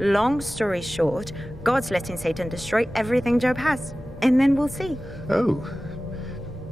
Long story short, God's letting Satan destroy everything Job has. And then we'll see. Oh.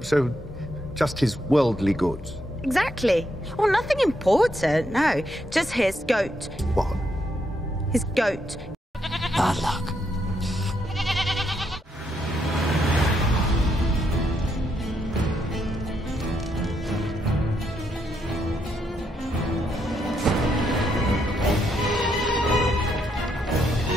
So, just his worldly goods? Exactly. Well, nothing important, no. Just his goat. What? His goat. Bad luck.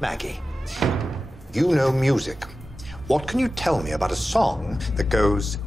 Maggie. You know music. What can you tell me about a song that goes.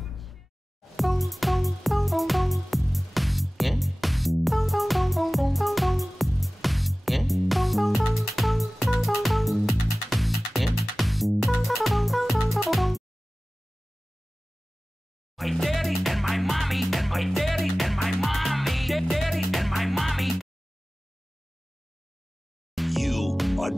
My daddy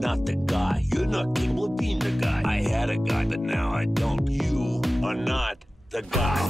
not the guy. You're not capable of being the guy. I had a guy, but now I don't. You are not the guy.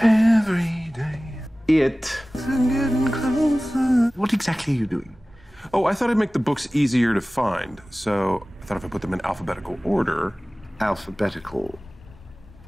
Every day. It. What exactly are you doing? Oh, I thought I'd make the books easier to find. So I thought if I put them in alphabetical order. Alphabetical.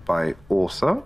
By author?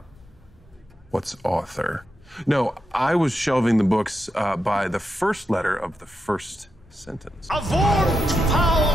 What's author? No, I was shelving the books uh, by the first letter of the first sentence. Avaunt, foul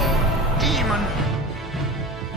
demon!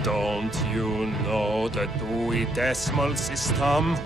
Don't you know the Dewey Decimal System?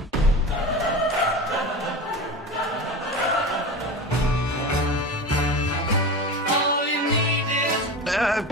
Uh,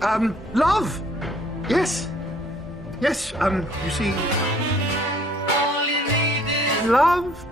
um, love. Yes. Yes, um, you see. Love.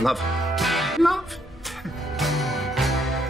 Love. Love.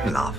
Love.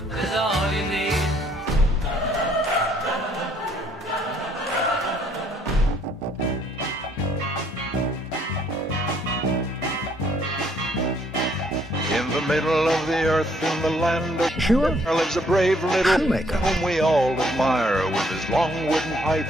In the middle of the earth, in the land of Sure. there lives a brave little Shoemaker. whom we all admire with his long wooden pipe,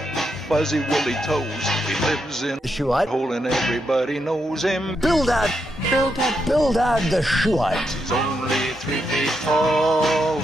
fuzzy woolly toes. He lives in The Shuhite? hole and everybody knows him. Bildad! Bildad! Bildad the Shuhite! He's only three feet tall.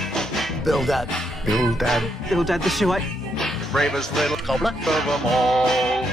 Bildad! Bildad. Bildad the Shuhite. The bravest little Cobbler? of them all.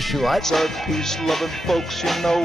The Shuhites are peace-loving folks, you know.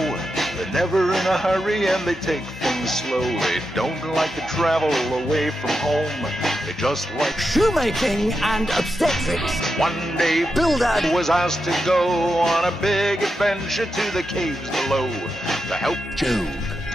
They're never in a hurry and they take things slow. They don't like to travel away from home. They just like shoemaking and obstetrics. One day Bildad was asked to go on a big adventure to the caves below to help Job.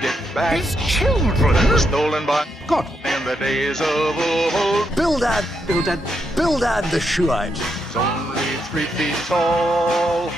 get back His children. stolen by God. in the days of old. Bildad! Bildad. Bildad the Shuhite! He's only three feet tall.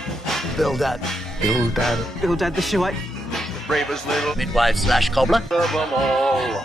Bildad! Bildad. Bildad the Shuhite. The eh? bravest little Midwife slash cobbler. of them all.